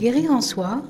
Guérir en soi,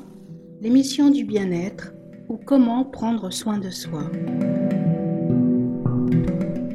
l'émission du bien-être ou comment prendre soin de soi.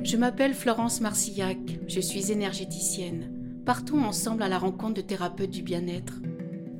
Je m'appelle Florence Marcillac, je suis énergéticienne. Partons ensemble à la rencontre de thérapeutes du bien-être.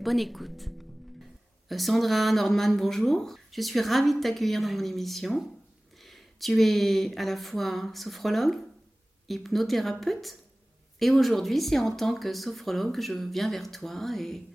Bonne écoute. Euh, Sandra Nordman, bonjour. Je suis ravie de t'accueillir dans mon émission. Tu es à la fois sophrologue, hypnothérapeute, et aujourd'hui, c'est en tant que sophrologue que je viens vers toi et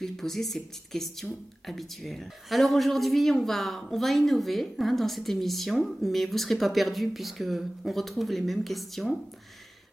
je vais poser ces petites questions habituelles. Alors aujourd'hui, on va, on va innover hein, dans cette émission, mais vous ne serez pas perdus puisque on retrouve les mêmes questions.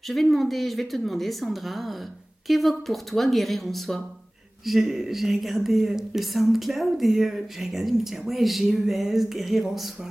Je vais, demander, je vais te demander, Sandra, euh, qu'évoque pour toi guérir en soi? J'ai regardé euh, le SoundCloud et euh, j'ai regardé, je me dis, ah ouais, GES, guérir en soi.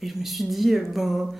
Et je me suis dit, euh, ben,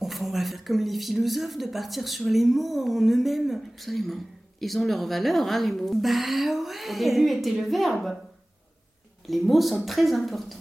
enfin, on va faire comme les philosophes, de partir sur les mots en eux-mêmes. Absolument. Ils ont leur valeur, hein, les mots. Bah Au ouais début était le verbe. Les mots sont très importants.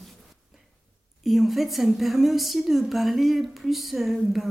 Et en fait, ça me permet aussi de parler plus, euh, ben,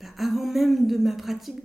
ben, avant même de ma pratique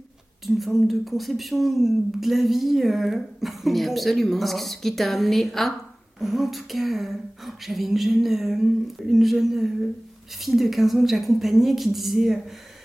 d'une forme de conception de la vie. euh, Mais bon, absolument. hein. Ce qui t'a amené à? Moi, en tout cas, euh, j'avais une jeune, euh, une jeune euh, fille de 15 ans que j'accompagnais qui disait euh,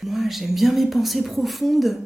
Moi, j'aime bien mes pensées profondes.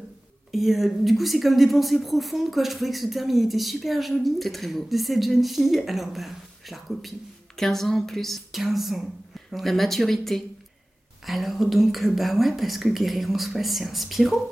Et euh, du coup, c'est comme des pensées profondes, quoi. Je trouvais que ce terme, il était super joli C'est très beau. de cette jeune fille. Alors, bah, je la recopie. 15 ans en plus. 15 ans. Ouais. La maturité. Alors, donc, euh, bah ouais, parce que guérir en soi, c'est inspirant.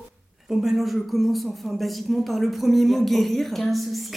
Bon, bah alors, je commence enfin basiquement par le premier mot guérir. Aucun souci.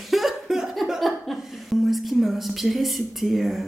Moi, ce qui m'a inspiré, c'était euh,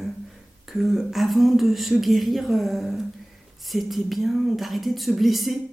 que avant de se guérir, euh, c'était bien d'arrêter de se blesser.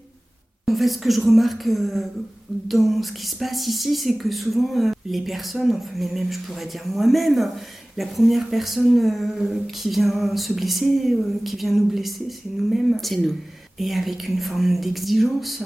En fait, ce que je remarque euh, dans ce qui se passe ici, c'est que souvent euh, les personnes, enfin, mais même je pourrais dire moi-même, la première personne euh, qui vient se blesser, qui vient nous blesser, c'est nous-mêmes. C'est nous. Et avec une forme d'exigence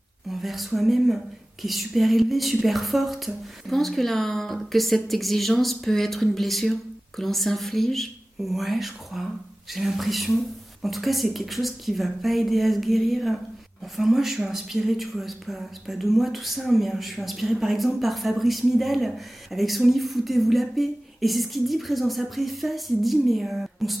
envers soi-même qui est super élevée, super forte. Je pense que, la, que cette exigence peut être une blessure que l'on s'inflige? Ouais, je crois. J'ai l'impression. En tout cas, c'est quelque chose qui va pas aider à se guérir. Enfin, moi, je suis inspirée, tu vois, c'est pas, pas de moi tout ça, mais hein, je suis inspirée par exemple par Fabrice Midal, avec son livre Foutez-vous la paix. Et c'est ce qu'il dit présent sa préface. Il dit, mais euh, on se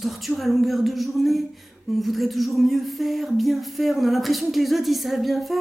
torture à longueur de journée. On voudrait toujours mieux faire, bien faire. On a l'impression que les autres, ils savent bien faire,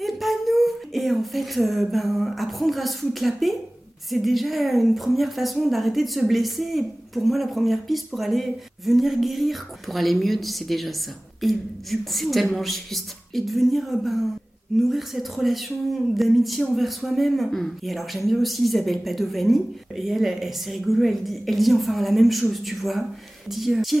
et pas nous. Et en fait, euh, ben, apprendre à se foutre la paix, c'est déjà une première façon d'arrêter de se blesser. Et pour moi, la première piste pour aller venir guérir. Pour aller mieux, c'est déjà ça. Et du coup, C'est tellement juste. et de venir euh, ben, nourrir cette relation d'amitié envers soi-même. Mm. Et alors j'aime bien aussi Isabelle Padovani, et elle, elle, c'est rigolo, elle dit, elle dit enfin la même chose, tu vois. Elle dit, euh, s'il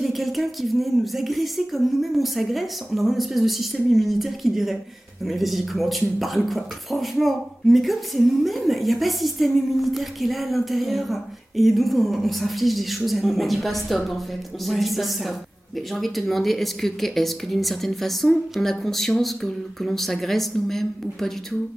y avait quelqu'un qui venait nous agresser comme nous-mêmes on s'agresse, on aurait une espèce de système immunitaire qui dirait, non mais vas-y, comment tu me parles quoi, franchement. Mais comme c'est nous-mêmes, il n'y a pas de système immunitaire qui est là à l'intérieur. Et donc on, on s'inflige des choses à On ne nous-mêmes. dit pas stop en fait. On Ouais, dit pas ça. stop. J'ai envie de te demander, est-ce que, est que d'une certaine façon, on a conscience que, que l'on s'agresse nous-mêmes ou pas du tout?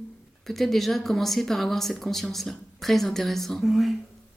Peut-être déjà commencer par avoir cette conscience-là. Très intéressant. Ouais.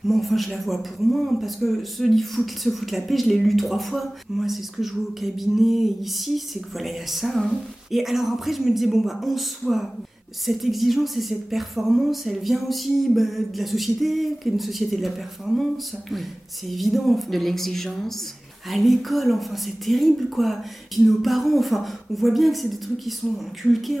Moi, enfin, je la vois pour moi, hein, parce que ce livre Foot- Se foutre la paix, je l'ai lu trois fois. Moi, c'est ce que je vois au cabinet ici, c'est que voilà, il y a ça. hein. Et alors après, je me disais, bon, bah, en soi, cette exigence et cette performance, elle vient aussi bah, de la société, qui est une société de la performance. Oui. C'est évident. Enfin, De l'exigence. À l'école, enfin, c'est terrible, quoi. Puis nos parents, enfin, on voit bien que c'est des trucs qui sont inculqués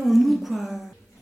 en nous, quoi.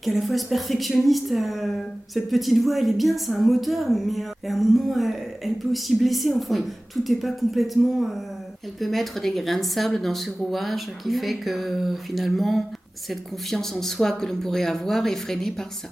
Qu'à la fois ce perfectionniste, euh, cette petite voix, elle est bien, c'est un moteur, mais euh, à un moment, euh, elle peut aussi blesser. Enfin, Oui. tout n'est pas complètement. euh, Elle peut mettre des grains de sable dans ce rouage qui Ouais. fait que finalement, cette confiance en soi que l'on pourrait avoir est freinée par ça.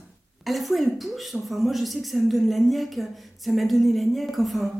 À la fois, elle pousse. Enfin, moi, je sais que ça me donne la niaque. Ça m'a donné la niaque. Enfin,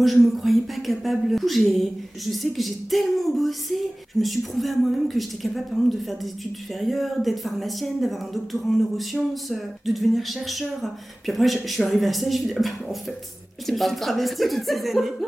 moi, je me croyais pas capable. Du coup, j'ai, je sais que j'ai tellement bossé. Je me suis prouvé à moi-même que j'étais capable, par exemple, de faire des études supérieures, d'être pharmacienne, d'avoir un doctorat en neurosciences, euh, de devenir chercheur. Puis après, je, je suis arrivée à ça. Je me suis dit, ah bah, en fait, je me pas suis travestie toutes ces années.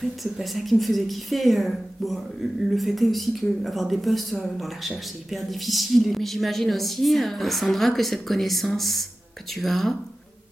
En fait, c'est pas ça qui me faisait kiffer. euh. Bon, le fait est aussi que avoir des postes euh, dans la recherche, c'est hyper difficile. Mais j'imagine aussi, euh, Sandra, que cette connaissance que tu as,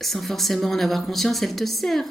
sans forcément en avoir conscience, elle te sert.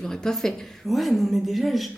Tu l'aurais pas fait. Ouais, non, mais déjà, je,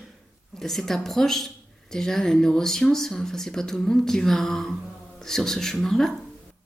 T'as cette approche, déjà la neuroscience, enfin c'est pas tout le monde qui va sur ce chemin-là.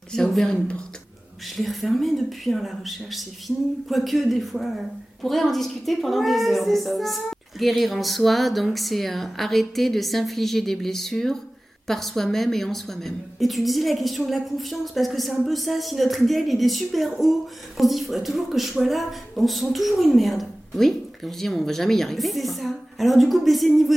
Ça a ouvert une porte. Je l'ai refermé depuis, hein, la recherche, c'est fini. Quoique, des fois. euh, On pourrait en discuter pendant Ouais, des heures ça aussi. Guérir en soi, donc c'est euh, arrêter de s'infliger des blessures par soi-même et en soi-même. Et tu disais la question de la confiance, parce que c'est un peu ça. Si notre idéal il est super haut, on se dit il faudrait toujours que je sois là, on se sent toujours une merde. Oui, puis on se dit on va jamais y arriver. C'est ça. Alors du coup, baisser le niveau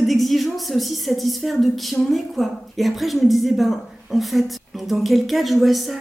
d'exigence, c'est aussi satisfaire de qui on est, quoi. Et après, je me disais, ben, en fait, dans quel cadre je vois ça?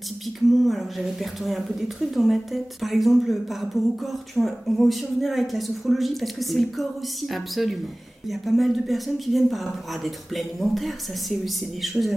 Typiquement, alors j'avais perturbé un peu des trucs dans ma tête. Par exemple, par rapport au corps, tu vois, on va aussi en venir avec la sophrologie, parce que c'est Oui. le corps aussi. Absolument. Il y a pas mal de personnes qui viennent par rapport à des troubles alimentaires, ça c'est c'est des choses...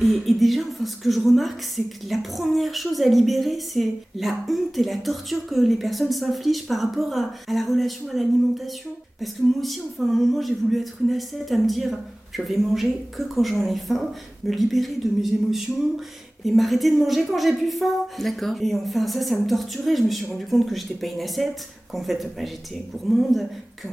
Et, et déjà, enfin, ce que je remarque, c'est que la première chose à libérer, c'est la honte et la torture que les personnes s'infligent par rapport à, à la relation à l'alimentation. Parce que moi aussi, enfin, à un moment, j'ai voulu être une ascète, à me dire, je vais manger que quand j'en ai faim, me libérer de mes émotions et m'arrêter de manger quand j'ai plus faim. D'accord. Et enfin, ça, ça me torturait. Je me suis rendu compte que j'étais pas une ascète, qu'en fait, bah, j'étais gourmande, qu'en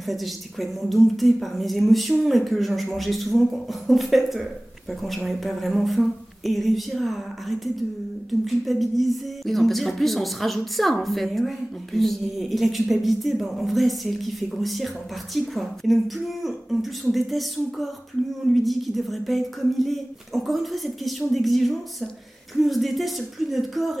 fait, j'étais complètement domptée par mes émotions et que genre, je mangeais souvent quand, en fait, euh, bah, quand j'en avais pas vraiment faim. Et réussir à arrêter de, de me culpabiliser. Oui, non, parce qu'en plus que- on se rajoute ça en fait. Mais ouais. En plus. Et la culpabilité, ben, en vrai, c'est elle qui fait grossir en partie, quoi. Et donc, plus, en plus on déteste son corps, plus on lui dit qu'il devrait pas être comme il est. Encore une fois, cette question d'exigence, plus on se déteste, plus notre corps,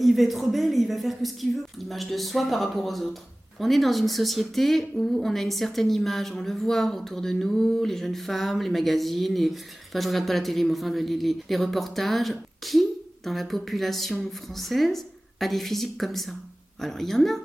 il va être rebelle et il va faire que ce qu'il veut. L'image de soi par rapport aux autres. On est dans une société où on a une certaine image, on le voit autour de nous, les jeunes femmes, les magazines, les... enfin je regarde pas la télé, mais enfin les, les- les reportages. Qui, dans la population française, a des physiques comme ça? Alors il y en a,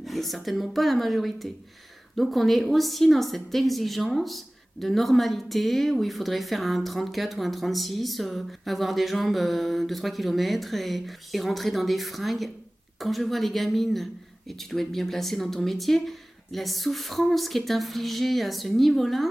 mais certainement pas la majorité. Donc on est aussi dans cette exigence de normalité où il faudrait faire un 34 ou un 36, euh, avoir des jambes euh, de 3 km et, rentrer dans des fringues. Quand je vois les gamines, et tu dois être bien placé dans ton métier, la souffrance qui est infligée à ce niveau-là,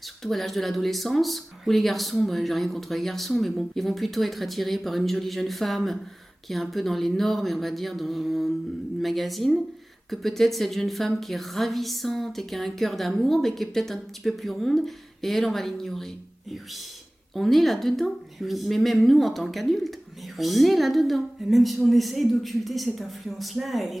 surtout à l'âge de l'adolescence, où les garçons, j'ai rien contre les garçons, mais bon, ils vont plutôt être attirés par une jolie jeune femme qui est un peu dans les normes, et on va dire dans le magazine, que peut-être cette jeune femme qui est ravissante et qui a un cœur d'amour, mais qui est peut-être un petit peu plus ronde, et elle, on va l'ignorer. Mais oui. On est là-dedans, Mais oui. mais même nous en tant qu'adultes, Mais on oui. est là-dedans. Même si on essaye d'occulter cette influence-là, elle est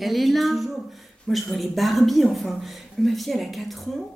là. Elle est depuis là. Toujours. Moi, je vois les Barbie, enfin. Ma fille, elle a 4 ans,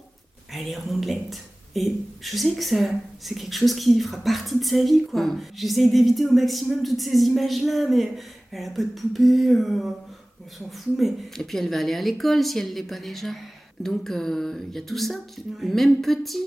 elle est rondelette. Et je sais que ça, c'est quelque chose qui fera partie de sa vie, quoi. Mm. J'essaye d'éviter au maximum toutes ces images-là, mais elle a pas de poupée, euh, on s'en fout, mais Et puis elle va aller à l'école si elle ne l'est pas déjà. Donc euh, il y a tout ça, qui- Ouais. même petit.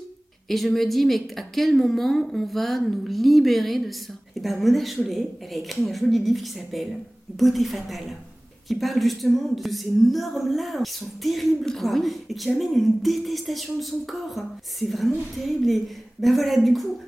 Et je me dis, mais à quel moment on va nous libérer de ça? Et ben Mona Chollet, elle a écrit un joli livre qui s'appelle Beauté fatale, qui parle justement de ces normes-là qui sont terribles, quoi, Ah oui. et qui amènent une détestation de son corps. C'est vraiment terrible. Et ben voilà, du coup,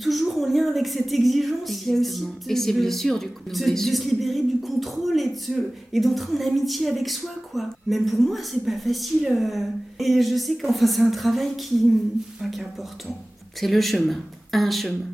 toujours en lien avec cette exigence, il y a aussi de, Et ces blessures, du coup. de- se libérer du contrôle et de se, et d'entrer en amitié avec soi, quoi. Même pour moi, c'est pas facile. euh, Et je sais qu'enfin, c'est un travail qui, enfin, qui est important. C'est le chemin, un chemin.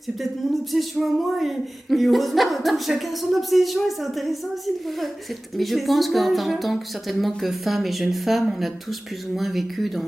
C'est peut-être mon obsession à moi et, et heureusement tout, chacun a son obsession et c'est intéressant aussi de voir. C'est- Mais je pense qu'en tant que certainement que femmes et jeunes femmes, on a tous plus ou moins vécu dans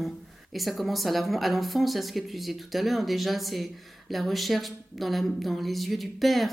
et ça commence à à l'enfance, c'est ce que tu disais tout à l'heure. Déjà, c'est la recherche dans, les yeux du père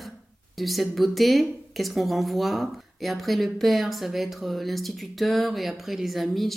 de cette beauté. Qu'est-ce qu'on renvoie? Et après le père, ça va être euh, l'instituteur et après les amis,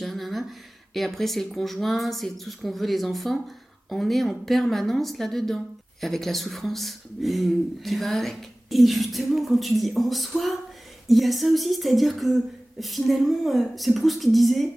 et après c'est le conjoint, c'est tout ce qu'on veut les enfants. On est en permanence là-dedans, avec la souffrance mm, qui va avec. Et justement, quand tu dis en soi, il y a ça aussi, c'est-à-dire que finalement, euh, c'est Proust qui disait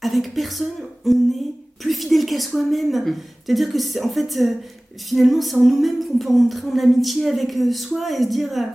avec personne, on est plus fidèle qu'à soi-même. Mm. C'est-à-dire que en fait, euh, finalement, c'est en nous-mêmes qu'on peut entrer en amitié avec euh, soi et se dire. euh,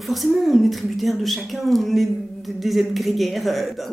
Forcément, on est tributaire de chacun, on est des êtres grégaires.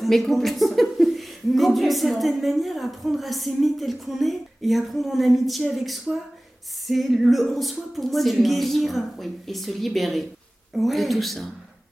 Mais d'indépendance. Mais d'une Complètement. certaine manière, apprendre à s'aimer tel qu'on est et apprendre en amitié avec soi, c'est le en soi pour moi du guérir. soi, oui, et se libérer. Ouais. de tout ça.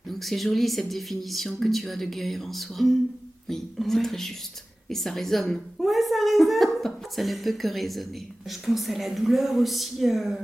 Donc c'est joli cette définition que tu as de guérir en soi. Mm. Oui, Ouais. c'est très juste. Et ça résonne. Ouais, ça résonne. Ça ne peut que résonner. Je pense à la douleur aussi, euh,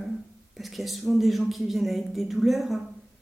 parce qu'il y a souvent des gens qui viennent avec des douleurs.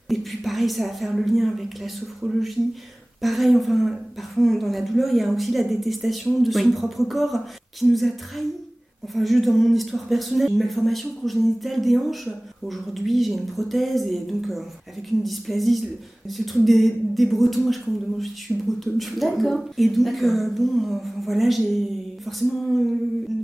Et puis pareil, ça va faire le lien avec la sophrologie. Pareil, enfin, parfois dans la douleur, il y a aussi la détestation de son Oui. propre corps qui nous a trahis. Enfin, juste dans mon histoire personnelle, une malformation congénitale des hanches. Aujourd'hui, j'ai une prothèse et donc euh, avec une dysplasie, c'est le truc des, des Bretons. Je me demande si je suis bretonne. D'accord. Et donc, euh, bon, enfin voilà, j'ai forcément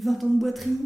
20 ans de boiterie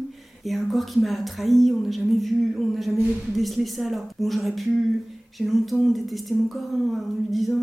et un corps qui m'a trahi. On n'a jamais vu, on n'a jamais pu déceler ça. Alors, bon, j'aurais pu, j'ai longtemps détesté mon corps hein, en lui disant.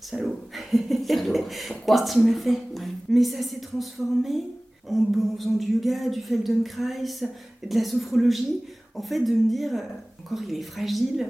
Salaud. Salaud. Pourquoi? Qu'est-ce qu'il m'a fait? Mais ça s'est transformé en, faisant du yoga, du Feldenkrais, de la sophrologie, en fait de me dire, encore il est fragile,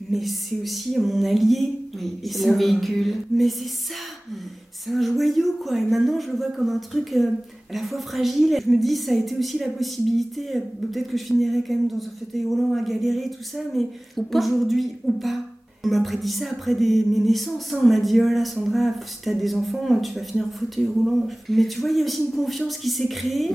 mais c'est aussi mon allié. Oui, c'est mon véhicule. Mais c'est ça mm. C'est un joyau, quoi. Et maintenant, je le vois comme un truc euh, à la fois fragile. Je me dis, ça a été aussi la possibilité, euh, peut-être que je finirais quand même dans un fauteuil roulant à galérer, tout ça, mais aujourd'hui, ou pas. On m'a prédit ça après des, mes naissances. Hein. On m'a dit Oh là, Sandra, si t'as des enfants, tu vas finir en fauteuil roulant. Mais tu vois, il y a aussi une confiance qui s'est créée.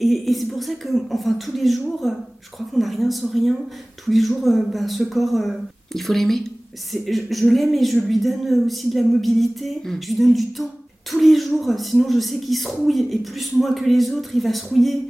Et, c'est pour ça que, enfin, tous les jours, je crois qu'on n'a rien sans rien. Tous les jours, euh, ben, ce corps. Euh, il faut l'aimer je, je l'aime et je lui donne aussi de la mobilité. Mm. Je lui donne du temps. Tous les jours, sinon je sais qu'il se rouille. Et plus moi que les autres, il va se rouiller.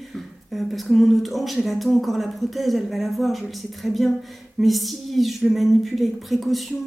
Euh, parce que mon autre hanche, elle attend encore la prothèse, elle va la voir, je le sais très bien. Mais si je le manipule avec précaution,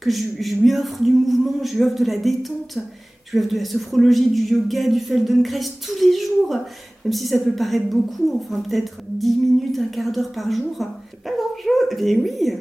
que je, lui offre du mouvement, je lui offre de la détente, je lui offre de la sophrologie, du yoga, du Feldenkrais tous les jours, même si ça peut paraître beaucoup, enfin peut-être 10 minutes, un quart d'heure par jour, c'est pas l'enjeu, mais oui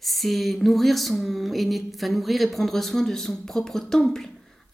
C'est nourrir, son, enfin, nourrir et prendre soin de son propre temple.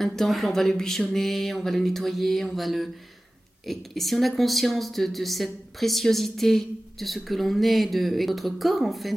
Un temple, on va le bichonner, on va le nettoyer, on va le, et, si on a conscience de, cette préciosité de ce que l'on est de, et notre corps, en fait,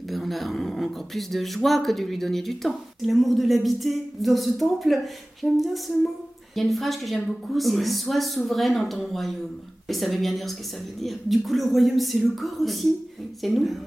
eh ben on a encore plus de joie que de lui donner du temps. C'est l'amour de l'habiter dans ce temple. J'aime bien ce mot. Il y a une phrase que j'aime beaucoup, c'est Sois souveraine en ton royaume. Et ça veut bien dire ce que ça veut dire. Du coup, le royaume, c'est le corps aussi C'est nous. Ben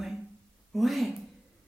ouais. ouais.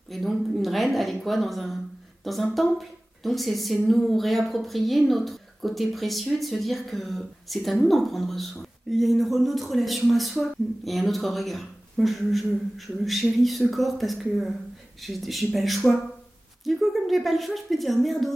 Et donc, une reine, elle est quoi dans un, dans un temple? Donc, c'est nous réapproprier notre côté précieux de se dire que c'est à nous d'en prendre soin. Il y a une, autre relation à soi. Et un autre regard. Moi, je, je, je le chéris ce corps parce que euh, j'ai pas le choix. Du coup, comme j'ai pas le choix, je peux dire merde,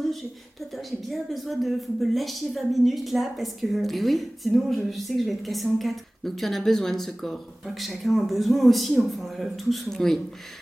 j'ai bien besoin de. Faut me lâcher 20 minutes là parce que. Et oui. Sinon, je, sais que je vais être cassée en quatre. Donc tu en as besoin de ce corps. Pas que chacun a besoin aussi, enfin, euh, tous. Oui.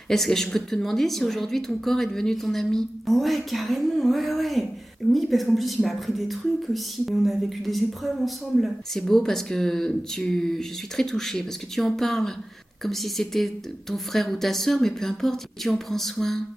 Est-ce que je peux te demander si aujourd'hui ton corps est devenu ton ami? Ouais, carrément, ouais, ouais. Oui, parce qu'en plus, il m'a appris des trucs aussi. On a vécu des épreuves ensemble. C'est beau parce que tu... je suis très touchée, parce que tu en parles comme si c'était ton frère ou ta sœur, mais peu importe, tu en prends soin.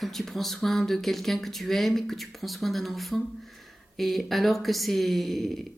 Comme tu prends soin de quelqu'un que tu aimes et que tu prends soin d'un enfant. Et alors que c'est.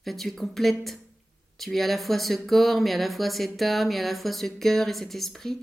Enfin, tu es complète. Tu es à la fois ce corps, mais à la fois cette âme, et à la fois ce cœur et cet esprit.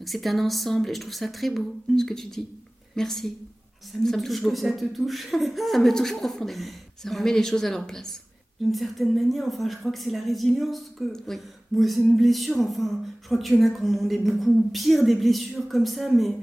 Donc c'est un ensemble, et je trouve ça très beau, ce que tu dis. Merci. Ça me, touche, beaucoup. Ça te touche. ça me touche profondément. Ça remet les choses à leur place. D'une certaine manière, enfin, je crois que c'est la résilience que. Oui. Bon, c'est une blessure, enfin, je crois qu'il y en a qui en ont des beaucoup pires des blessures comme ça, mais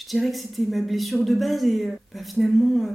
je dirais que c'était ma blessure de base et euh, bah, finalement,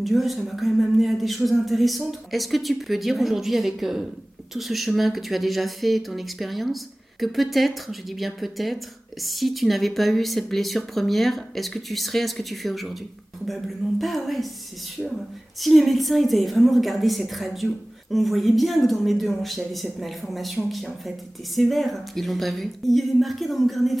euh, ça m'a quand même amené à des choses intéressantes. Est-ce que tu peux dire aujourd'hui, avec euh, tout ce chemin que tu as déjà fait, ton expérience, que peut-être, je dis bien peut-être, si tu n'avais pas eu cette blessure première, est-ce que tu serais à ce que tu fais aujourd'hui? Probablement pas, ouais, c'est sûr. Si les médecins ils avaient vraiment regardé cette radio, on voyait bien que dans mes deux hanches, il y avait cette malformation qui en fait était sévère. Ils l'ont pas vu Il y avait marqué dans mon carnet de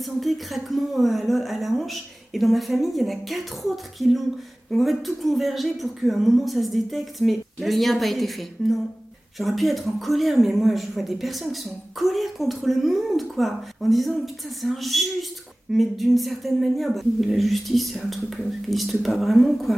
santé craquement à la hanche, et dans ma famille, il y en a quatre autres qui l'ont. Donc en fait, tout convergeait pour qu'à un moment ça se détecte, mais... le lien n'a pas été fait. Non. J'aurais pu être en colère, mais moi je vois des personnes qui sont en colère contre le monde, quoi, en disant putain c'est injuste, mais d'une certaine manière, bah, la justice, c'est un truc euh, qui n'existe pas vraiment, quoi.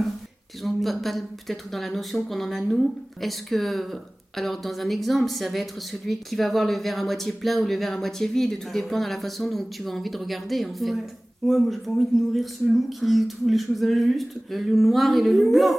Disons, pas, peut-être dans la notion qu'on en a nous. Est-ce que, alors dans un exemple, ça va être celui qui va avoir le verre à moitié plein ou le verre à moitié vide, tout ah dépend de la façon dont tu as envie de regarder, en fait. Ouais. Moi j'ai pas envie de nourrir ce loup qui trouve les choses injustes. Le loup noir et le loup blanc.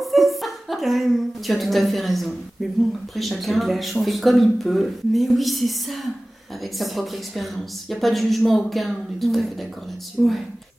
Carrément. Tu as tout à fait raison. Mais bon, après chacun fait comme il peut. Mais oui, c'est ça avec sa propre expérience. Il n'y a pas de jugement aucun, on est tout à fait d'accord là-dessus. Ouais.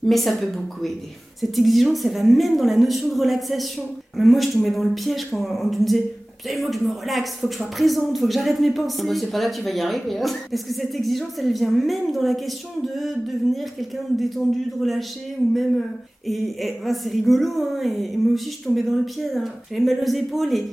Mais ça peut beaucoup aider. Cette exigence, elle va même dans la notion de relaxation. moi, je tombais dans le piège quand on me disait il faut que je me relaxe, il faut que je sois présente, il faut que j'arrête mes pensées. Ah bah, c'est pas là que tu vas y arriver. Hein. Parce que cette exigence, elle vient même dans la question de devenir quelqu'un de détendu, de relâché, ou même. Euh, et, c'est rigolo, hein. Et, moi aussi, je tombais dans le piège. Hein. J'avais mal aux épaules, et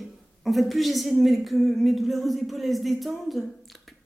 en fait, plus j'essayais de que mes douleurs aux épaules elles se détendent,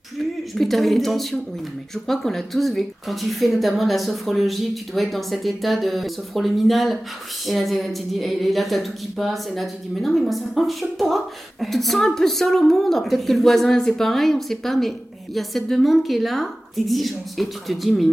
plus je Plus me tu avais les tensions. Oui, non, mais je crois qu'on l'a tous vécu. Quand tu fais notamment de la sophrologie, tu dois être dans cet état de sophroluminal. Ah Et là, tu dis- et là, t'as tout qui passe. Et là, tu dis, mais non, mais moi, ça marche pas. Tu te sens un peu seul au monde. Peut-être que le voisin, c'est pareil, on sait pas. Mais il y a cette demande qui est là. Exigence. Et tu te dis, mais,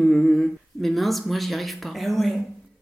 mais mince, moi, j'y arrive pas. Eh ouais.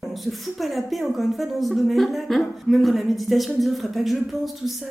On se fout pas la paix, encore une fois, dans ce domaine-là. Même dans la méditation, disant, faudrait pas que je pense, tout ça.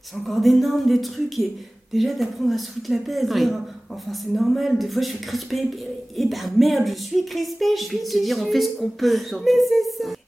C'est encore des normes, des trucs. Et déjà, d'apprendre à se foutre la paix, à se Oui. dire, enfin, c'est normal. Des fois, je suis crispée. Et ben merde, je suis crispée, je suis te dire, on fait ce qu'on peut, surtout.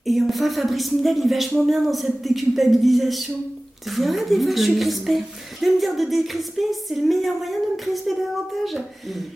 Et enfin, Fabrice Midal, il est vachement bien dans cette déculpabilisation. De dire, ah, des fois, je suis crispée. De me dire de décrisper, c'est le meilleur moyen de me crisper davantage.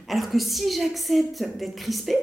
Alors que si j'accepte d'être crispée,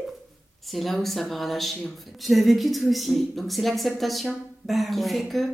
C'est là où ça va relâcher, en fait. tu l'as vécu toi aussi. Oui. Donc, c'est l'acceptation. Bah qui ouais. fait que.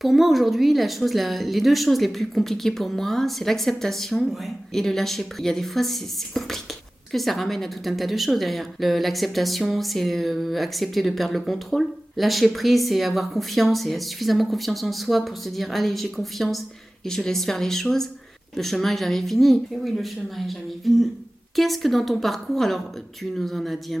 Pour moi aujourd'hui, la chose, la- les deux choses les plus compliquées pour moi, c'est l'acceptation Ouais. et le lâcher prise. Il y a des fois, c'est compliqué. Parce que ça ramène à tout un tas de choses derrière. L'acceptation, c'est euh, accepter de perdre le contrôle. Lâcher prise, c'est avoir confiance et suffisamment confiance en soi pour se dire allez, j'ai confiance et je laisse faire les choses. Le chemin est jamais fini. Et oui, le chemin est jamais fini. Qu'est-ce que dans ton parcours, alors tu nous en as dit un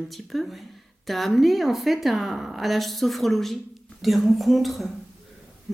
petit peu, Ouais. t'as amené en fait à, à la sophrologie? Des rencontres.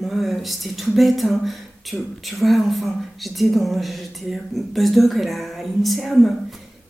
Moi, euh, c'était tout bête. hein. Tu, tu vois, enfin, j'étais dans, j'étais postdoc à la à l'INSERM.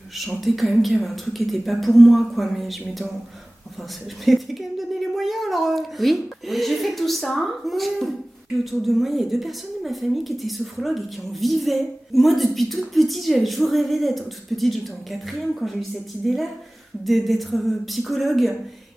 Je sentais quand même qu'il y avait un truc qui n'était pas pour moi, quoi. Mais je m'étais, en- enfin, je m'étais quand même donné les moyens, alors. euh, Oui, oui j'ai fait tout ça. Ouais. Puis autour de moi, il y a deux personnes de ma famille qui étaient sophrologues et qui en vivaient. Moi, depuis toute petite, j'avais toujours rêvé d'être. Toute petite, j'étais en quatrième quand j'ai eu cette idée-là, d'être euh, psychologue.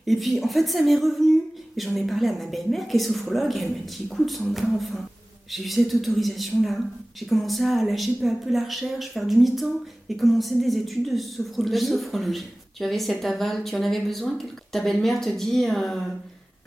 Et puis, en fait, ça m'est revenu. Et j'en ai parlé à ma belle-mère qui est sophrologue et elle m'a dit écoute, Sandra, enfin, j'ai eu cette autorisation-là. J'ai commencé à lâcher peu à peu la recherche, faire du mi-temps et commencer des études de De sophrologie. sophrologie. Tu avais cet aval, tu en avais besoin quelque- Ta belle-mère te dit, euh,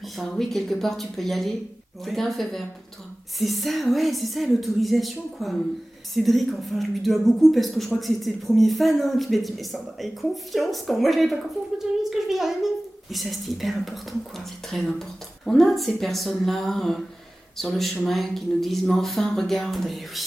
enfin oui, quelque part tu peux y aller. Ouais. C'était un feu vert pour toi. C'est ça, ouais, c'est ça l'autorisation, quoi. Mm. Cédric, enfin, je lui dois beaucoup parce que je crois que c'était le premier fan hein, qui m'a dit Mais Sandra, aie confiance. Quand moi j'avais pas confiance, je me disais juste que je vais y arriver? Et ça, c'était hyper important, quoi. C'est très important. On a ces personnes-là euh, sur le chemin qui nous disent, mais enfin, regarde,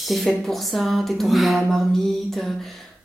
t'es faite pour ça, t'es tombée dans la marmite.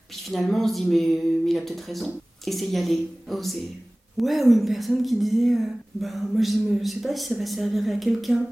Puis finalement, on se dit, mais, mais il a peut-être raison. Et c'est y aller, oser. Ouais, ou une personne qui disait euh, Ben, moi je, sais pas si ça va servir à quelqu'un.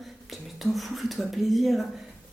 Mais t'en fous, fais-toi plaisir.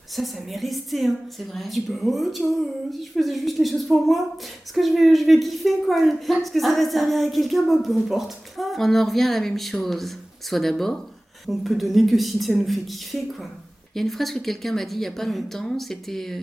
Ça, ça m'est resté. Hein. C'est vrai. Je dis, bah, oh, tiens, si je faisais juste les choses pour moi, est-ce que je vais, je vais kiffer, quoi Est-ce que ça va servir à quelqu'un Bah, peu importe. On en revient à la même chose. Soit d'abord, On peut donner que si ça nous fait kiffer, quoi. Il y a une phrase que quelqu'un m'a dit il n'y a pas Ouais. longtemps, c'était euh,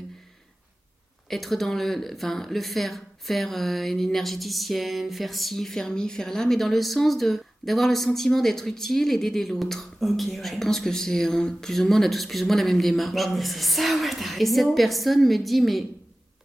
être dans le, enfin, le faire, faire euh, une énergéticienne, faire ci, faire mi, faire là, mais dans le sens de d'avoir le sentiment d'être utile et d'aider l'autre. Ok, Je ouais. pense que c'est plus ou moins, on a tous plus ou moins la même démarche. Non, mais c'est ça, ouais, t'as Et cette personne me dit mais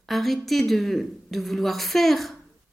arrêtez de, de vouloir faire,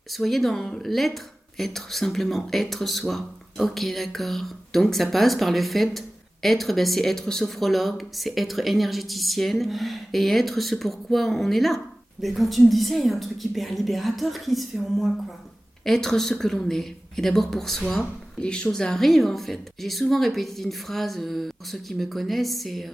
soyez dans l'être, être simplement, être soi. Ok, d'accord. Donc ça passe par le fait être, ben, c'est être sophrologue, c'est être énergéticienne et être ce pourquoi on est là. Mais quand tu me dis ça, il y a un truc hyper libérateur qui se fait en moi, quoi. Être ce que l'on est. Et d'abord pour soi, les choses arrivent en fait. J'ai souvent répété une phrase, euh, pour ceux qui me connaissent, c'est euh,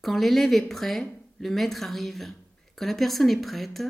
quand l'élève est prêt, le maître arrive. Quand la personne est prête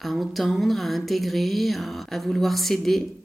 à entendre, à intégrer, à, vouloir céder,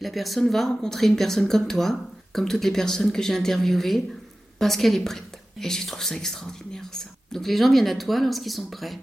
la personne va rencontrer une personne comme toi, comme toutes les personnes que j'ai interviewées, parce qu'elle est prête. Et je trouve ça extraordinaire ça. Donc les gens viennent à toi lorsqu'ils sont prêts.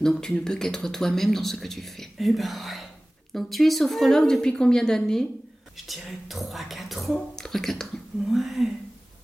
Donc tu ne peux qu'être toi-même dans ce que tu fais. Eh ben ouais. Donc tu es sophrologue depuis combien d'années Je dirais 3-4 ans. 3-4 ans. Ouais.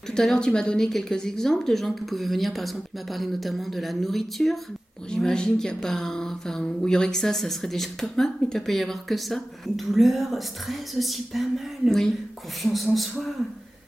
Tout à l'heure, tu m'as donné quelques exemples de gens qui pouvaient venir. Par exemple, tu m'as parlé notamment de la nourriture. Bon, J'imagine qu'il n'y a pas. un- Enfin, où il y aurait que ça, ça serait déjà pas mal, mais il ne peut y avoir que ça. Douleur, stress aussi pas mal. Oui. Confiance en soi.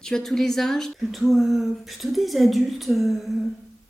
Tu as tous les âges Plutôt, euh, plutôt des adultes. euh,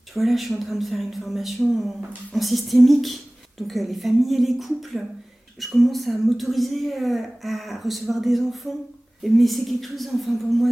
Tu vois, là, je suis en train de faire une formation en, en systémique. Donc, euh, les familles et les couples. Je commence à m'autoriser euh, à recevoir des enfants. Mais c'est quelque chose, enfin, pour moi,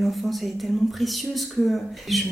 l'enfance, elle est tellement précieuse que je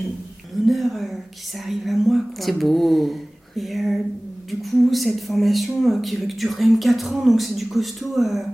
m'honneur euh, que ça arrive à moi. C'est beau. Et euh, du coup, cette formation euh, qui dure quand même 4 ans, donc c'est du costaud, euh,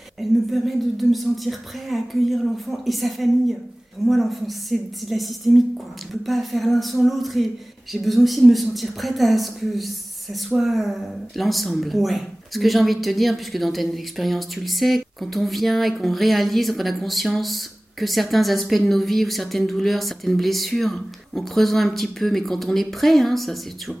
elle me permet de, de me sentir prêt à accueillir l'enfant et sa famille. Pour moi, l'enfance, c'est c'est de la systémique, quoi. On ne peut pas faire l'un sans l'autre et j'ai besoin aussi de me sentir prête à ce que ça soit... euh, L'ensemble. Ouais. Ce que j'ai envie de te dire, puisque dans ta expérience tu le sais, quand on vient et qu'on réalise, qu'on a conscience que certains aspects de nos vies ou certaines douleurs, certaines blessures, en creusant un petit peu, mais quand on est prêt, hein, ça c'est toujours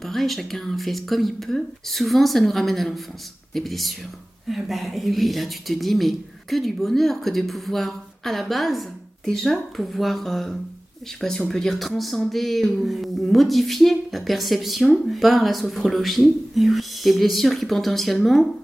pareil, chacun fait comme il peut, souvent ça nous ramène à l'enfance, des blessures. Ah bah, et, oui. et là tu te dis, mais que du bonheur que de pouvoir, à la base, déjà pouvoir, euh, je sais pas si on peut dire transcender ou modifier la perception par la sophrologie oui. des blessures qui potentiellement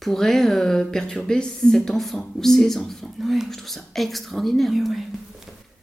pourraient euh, perturber cet enfant ou Mm. ces enfants. Je trouve ça extraordinaire.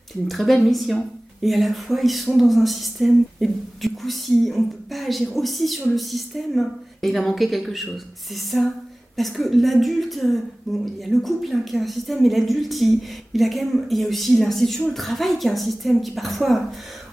C'est une très belle mission. Et à la fois, ils sont dans un système. Et du coup, si on ne peut pas agir aussi sur le système, Et il va manquer quelque chose. c'est ça. Parce que l'adulte, euh, bon, il y a le couple hein, qui a un système, mais l'adulte, il, il a quand même. Il y a aussi l'institution, le travail qui a un système qui parfois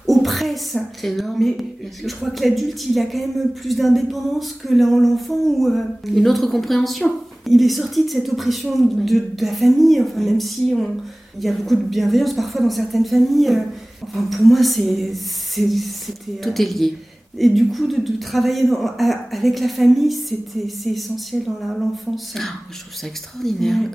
oppresse. C'est énorme. Mais je crois que l'adulte, il a quand même plus d'indépendance que l'en- l'enfant où euh, Une autre compréhension. il est sorti de cette oppression de, de la famille. Enfin, même si on, il y a beaucoup de bienveillance parfois dans certaines familles. euh, enfin, pour moi, c'est, c'est- c'était. Tout est lié. Et du coup, de, de travailler dans- à- avec la famille, c'était, c'est essentiel dans l'enfance. Ah, je trouve ça extraordinaire Ouais.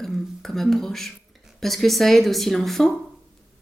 comme, comme Mm. approche. Parce que ça aide aussi l'enfant,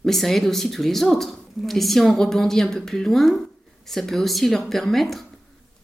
mais ça aide aussi tous les autres. Ouais. Et si on rebondit un peu plus loin, ça peut aussi leur permettre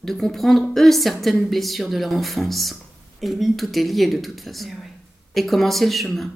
de comprendre, eux, certaines blessures de leur enfance. Et oui. Tout est lié de toute façon. Et commencer le chemin.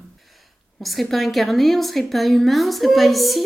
On serait pas incarné, on serait pas humain, on serait pas ici,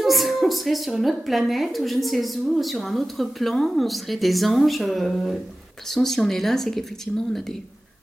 on serait, sur une autre planète ou je ne sais où, sur un autre plan, on serait des anges. euh. De toute façon, si on est là, c'est qu'effectivement, on a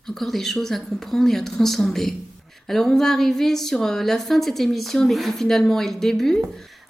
encore des choses à comprendre et à transcender. Alors, on va arriver sur euh, la fin de cette émission, mais qui finalement est le début.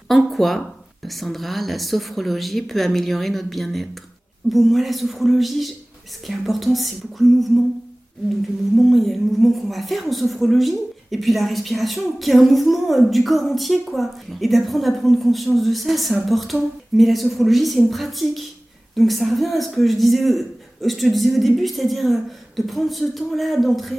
En quoi, Sandra, la sophrologie peut améliorer notre bien-être? Bon, moi, la sophrologie, ce qui est important, c'est beaucoup le mouvement. Donc, le mouvement, il y a le mouvement qu'on va faire en sophrologie, et puis la respiration, qui est un mouvement euh, du corps entier, quoi. Et d'apprendre à prendre conscience de ça, c'est important. Mais la sophrologie, c'est une pratique. Donc, ça revient à ce que je disais, euh, je te disais au début, c'est-à-dire euh, de prendre ce temps-là, d'entrer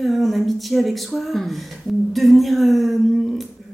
en amitié avec soi, Hmm. devenir. euh,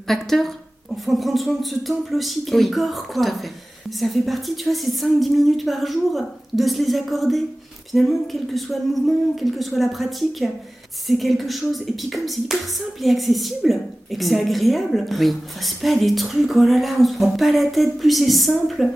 Acteur? enfin, prendre soin de ce temple aussi, qu'est Oui, le corps, Tout quoi. à fait. Ça fait partie, tu vois, ces 5-10 minutes par jour, de se les accorder. Finalement, quel que soit le mouvement, quelle que soit la pratique, c'est quelque chose. Et puis comme c'est hyper simple et accessible, et que c'est Mm. agréable, Oui. enfin c'est pas des trucs, oh là là, on se prend pas la tête, plus c'est simple,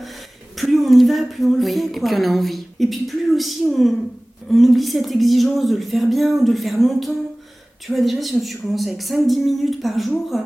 plus on y va, plus on le Oui, fait, et quoi. puis on a envie. Et puis plus aussi on, on oublie cette exigence de le faire bien, de le faire longtemps. Tu vois, déjà, si tu commences avec 5-10 minutes par jour,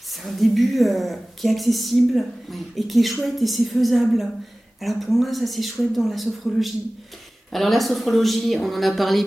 c'est un début euh, qui est accessible Oui. et qui est chouette et c'est faisable. Alors pour moi, ça c'est chouette dans la sophrologie. Alors la sophrologie, on en a parlé.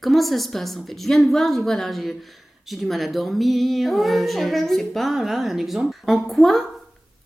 Comment ça se passe en fait? Je viens de voir, je dis voilà, j'ai, du mal à dormir, euh, bah je oui. sais pas, là, un exemple. En quoi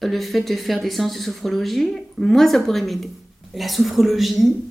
le fait de faire des séances de sophrologie, moi, ça pourrait m'aider? La sophrologie,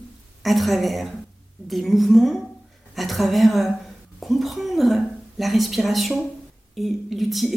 à travers des mouvements, à travers euh, comprendre la respiration et,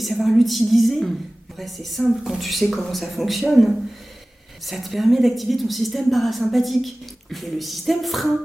savoir l'utiliser. Mm. Après, c'est simple quand tu sais comment ça fonctionne. Ça te permet d'activer ton système parasympathique, qui est le système frein,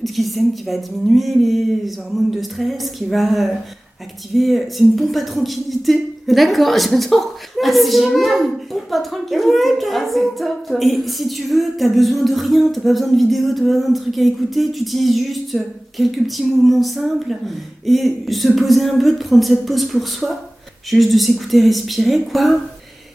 le système qui va diminuer les hormones de stress, qui va euh, activer. C'est une pompe à tranquillité. D'accord, j'adore. Ah, c'est génial, une pompe à tranquillité. Ouais, ah, c'est top. Et si tu veux, t'as besoin de rien, t'as pas besoin de vidéos, t'as pas besoin de trucs à écouter, tu utilises juste quelques petits mouvements simples Mm. et se poser un peu, de prendre cette pause pour soi, juste de s'écouter respirer, quoi?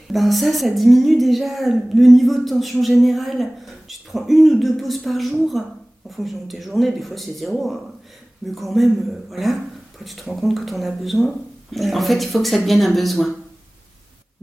Ben ça, ça diminue déjà le niveau de tension générale. Tu te prends une ou deux pauses par jour, en fonction de tes journées, des fois c'est zéro, hein. mais quand même, euh, voilà. Après, tu te rends compte que t'en as besoin. Euh, En fait, il faut que ça devienne un besoin.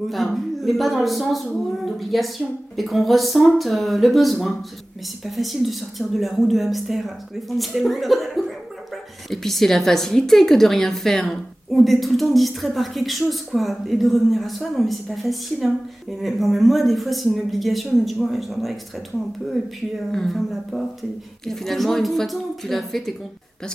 Enfin, début, mais euh, pas dans le sens ouais. d'obligation, mais qu'on ressente euh, le besoin. Mais c'est pas facile de sortir de la roue de hamster, parce que des fois on est tellement comme ça. Et puis c'est la facilité que de rien faire. Ou d'être tout le temps distrait par quelque chose, quoi. Et de revenir à soi, non, mais c'est pas facile, hein. Et même, bon, même moi, des fois, c'est une obligation. Je me dis, bon, allez, Sandra, extrait-toi un peu, et puis euh, Mhm. ferme la porte. Et, finalement, une fois que tu l'as fait, t'es content. Parce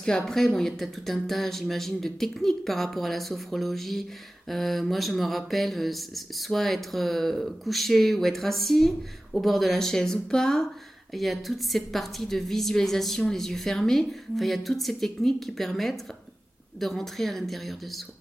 qu'après, bon, il y a tout un tas, j'imagine, de techniques par rapport à la sophrologie. Euh, moi, je me rappelle, euh, soit être euh, couché ou être assis, au bord de la chaise ou pas. Il y a toute cette partie de visualisation, les yeux fermés. Enfin, il y a toutes ces techniques qui permettent de rentrer à l'intérieur de soi.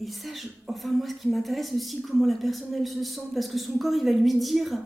Et ça, je- enfin, moi, ce qui m'intéresse aussi, comment la personne, elle se sent. Parce que son corps, il va lui dire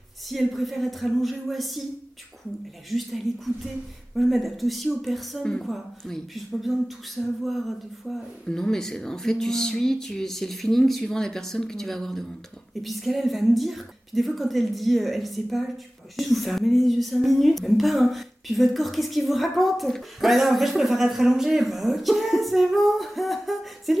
si elle préfère être allongée ou assise, du coup, elle a juste à l'écouter. Moi, je m'adapte aussi aux personnes, Mm. quoi. Oui. Puis, j'ai pas besoin de tout savoir, des fois. Non, mais c'est- en fait, tu suis, tu, c'est le feeling suivant la personne que tu vas avoir devant toi. Et puis, ce qu'elle, elle va me dire. Puis, des fois, quand elle dit, euh, elle sait pas, tu peux juste vous fermer les yeux 5 minutes. Même pas, hein. Puis, votre corps, qu'est-ce qu'il vous raconte? Voilà, en fait, je préfère être allongée. Bah, ok, c'est bon. c'est lui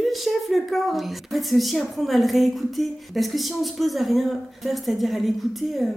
le chef, le corps. Oui. En fait, c'est aussi apprendre à le réécouter. Parce que si on se pose à rien faire, c'est-à-dire à l'écouter, euh,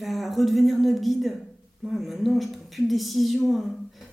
il va redevenir notre guide. Moi, maintenant, je prends plus de décisions. hein.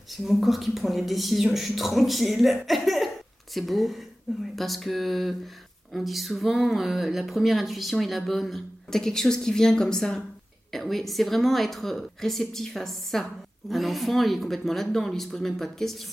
C'est mon corps qui prend les décisions. Je suis tranquille. C'est beau Ouais. parce que on dit souvent euh, la première intuition est la bonne. T'as quelque chose qui vient comme ça. Euh, Oui, c'est vraiment être réceptif à ça. Un enfant, il est complètement là-dedans, lui, il se pose même pas de questions.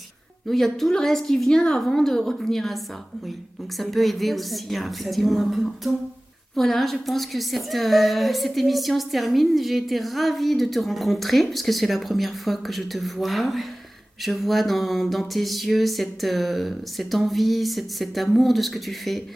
Nous, il y a tout le reste qui vient avant de revenir à ça. Oui, donc ça peut aider aussi Ça effectivement. un peu de temps. Voilà, je pense que cette, euh, cette émission se termine. J'ai été ravie de te rencontrer, puisque c'est la première fois que je te vois. Ah ouais. Je vois dans, dans tes yeux cette, euh, cette envie, cette- cet amour de ce que tu fais.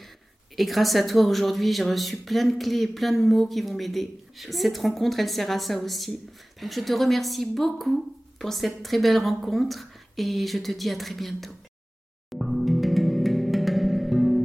Et grâce à toi, aujourd'hui, j'ai reçu plein de clés et plein de mots qui vont m'aider. Cette rencontre, elle sert à ça aussi. Donc je te remercie beaucoup pour cette très belle rencontre et je te dis à très bientôt.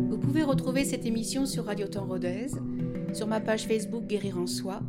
Vous pouvez retrouver cette émission sur Radio Temps Rodez, sur ma page Facebook Guérir en Soi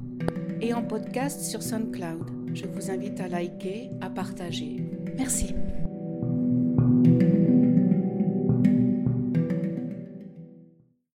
et en podcast sur SoundCloud. Je vous invite à liker, à partager. Merci.